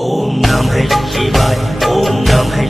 ओम नमः शिवाय ओम नमः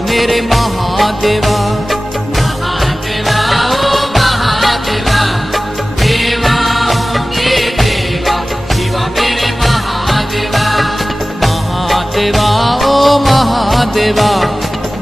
मेरे महादेवा। महादेवा ओ महादेवा देवाओं के देवा शिवा मेरे महादेवा। महादेवा ओ महादेवा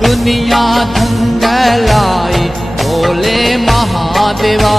दुनिया धंगलाई बोले महादेवा महादेवा।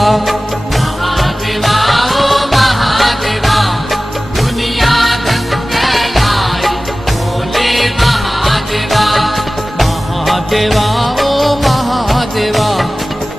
महादेवा ओ महादेवा,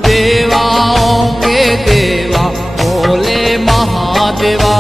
देवाओं के देवा, बोले महादेवा।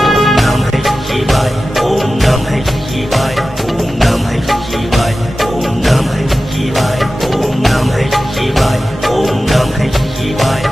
ओम नमः शिवाय, ओम नमः शिवाय, ओम नमः शिवाय, ओम नमः शिवाय, ओम नमः शिवाय, ओम नमः शिवाय।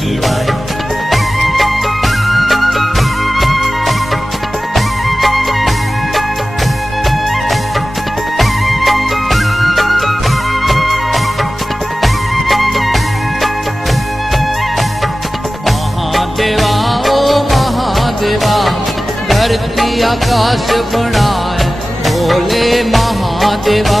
धरती आकाश बनाए बोले महादेवा।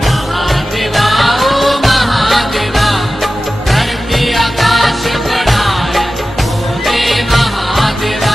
महादेवा ओ महादेवा धरती आकाश बनाए बोले महादेवा।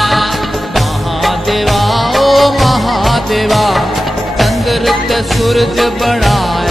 महादेवा ओ महादेवा चंद्र सूरज बनाए